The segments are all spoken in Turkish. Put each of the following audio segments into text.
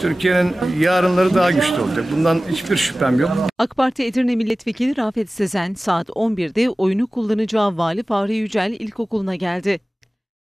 Türkiye'nin yarınları daha güçlü olacak. Bundan hiçbir şüphem yok. AK Parti Edirne Milletvekili Rafet Sezen saat 11'de oyunu kullanacağı Vali Fahri Yücel İlkokulu'na geldi.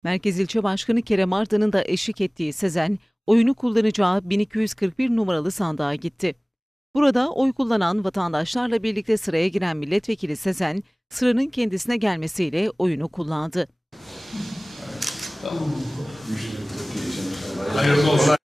Merkez İlçe Başkanı Kerem Arda'nın da eşlik ettiği Sezen, oyunu kullanacağı 1241 numaralı sandığa gitti. Burada oy kullanan vatandaşlarla birlikte sıraya giren milletvekili Sezen, sıranın kendisine gelmesiyle oyunu kullandı.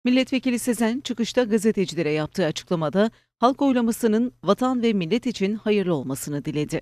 Milletvekili Sezen çıkışta gazetecilere yaptığı açıklamada halk oylamasının vatan ve millet için hayırlı olmasını diledi.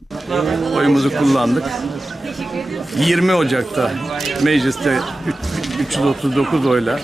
Oyumuzu kullandık. 20 Ocak'ta mecliste üç- 339 oyla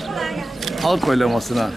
halk oylamasına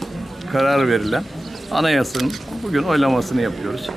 karar verilen anayasanın bugün oylamasını yapıyoruz.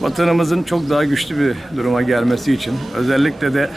Vatanımızın çok daha güçlü bir duruma gelmesi için özellikle de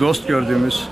dost gördüğümüz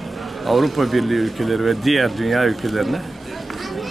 Avrupa Birliği ülkeleri ve diğer dünya ülkelerine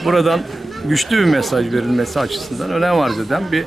buradan güçlü bir mesaj verilmesi açısından önem arz eden bir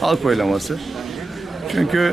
halk oylaması. Çünkü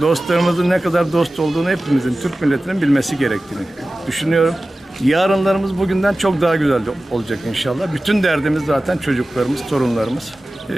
dostlarımızın ne kadar dost olduğunu hepimizin, Türk milletinin bilmesi gerektiğini düşünüyorum. Yarınlarımız bugünden çok daha güzel olacak inşallah. Bütün derdimiz zaten çocuklarımız, torunlarımız. Ee,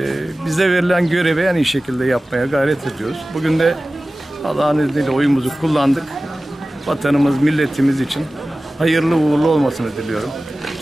bize verilen görevi en iyi şekilde yapmaya gayret ediyoruz. Bugün de Allah'ın izniyle oyumuzu kullandık. Vatanımız, milletimiz için hayırlı uğurlu olmasını diliyorum.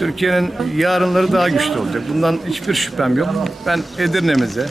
Türkiye'nin yarınları daha güçlü olacak. Bundan hiçbir şüphem yok. Ben Edirne'mize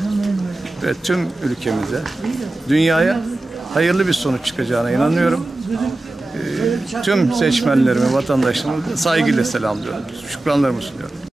ve tüm ülkemize, dünyaya hayırlı bir sonuç çıkacağına inanıyorum. Ee, tüm seçmenlerimi, vatandaşlarımı da saygıyla selamlıyorum. Şükranlarımı sunuyorum.